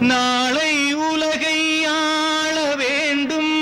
நாளை உலகை ஆள வேண்டும்.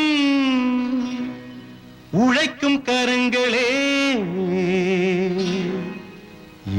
உழைக்கும் கரங்களே.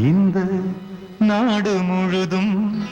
இந்த நாடு முழுதும்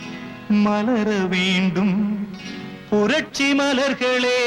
மலர வேண்டும். புரட்சி மலர்களே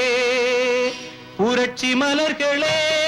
புரட்சி மலர்களே.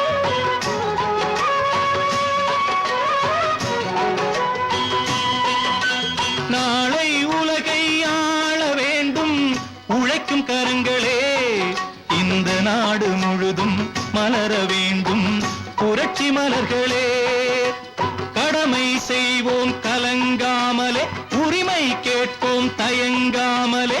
தயங்காமலே.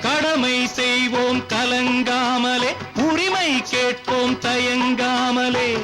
கடமை செய்வோம் கலங்காமலே. உரிமை கேட்போம் தயங்காமலே.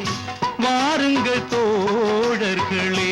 வாருங்கள் தோழர்களே.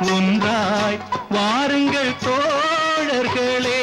ஒன்றாய் வாருங்கள் தோழர்களே.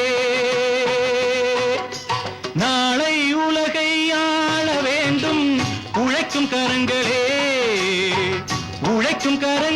நாளை உலகை ஆள வேண்டும். உழைக்கும் கரங்களே. உழைக்கும்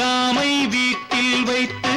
இல்லாமை வீட்டில் வைத்து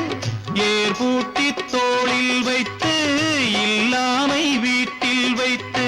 ஏர் பூட்டி தோளில் வைத்து இல்லாமை வீட்டில் வைத்து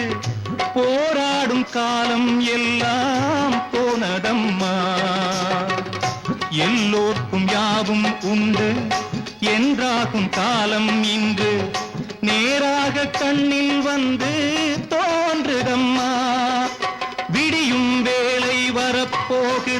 போராடும் காலம் எல்லாம் போனதம்மா. எல்லோர்க்கும் யாவும் உண்டு என்றாகும் காலம் இன்று நேராக கண்ணில் வந்து தோன்றுதம்மா. விடியும் வேலை வரப்போகு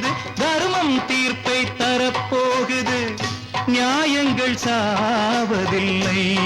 சாவதில்லை.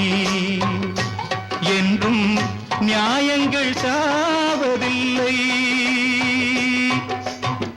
என்றும் நியாயங்கள் சாவதில்லை.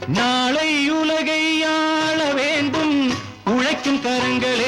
நாளை உலகை ஆள வேண்டும். உழைக்கும் கரங்களை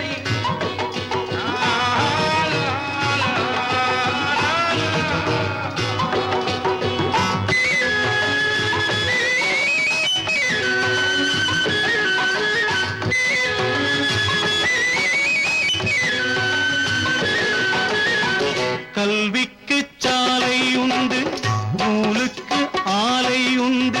சாலை உண்டு நூலுக்கு ஆலை உண்டு.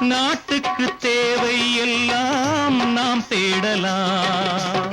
நாட்டுக்கு தேவை எல்லாம் நாம் தேடலாம்.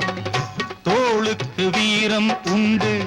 தோளுக்கு வீரம் உண்டு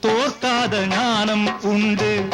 தோற்காத ஞானம் உண்டு.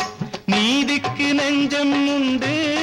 நீதிக்கு நெஞ்சம் உண்டு.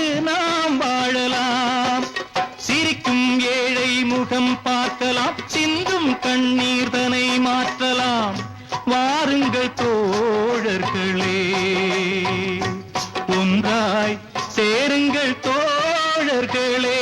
ஒன்றாய் சேருங்கள் தோழர்களே.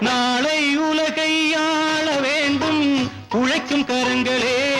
நாளை உலகை ஆள வேண்டும். உழைக்கும் கரங்களே.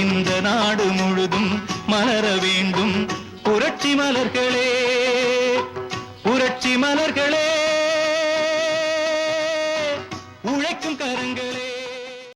இந்த நாடு முழுதும் மலர வேண்டும். புரட்சி மலர்களே. புரட்சி மலர்களே.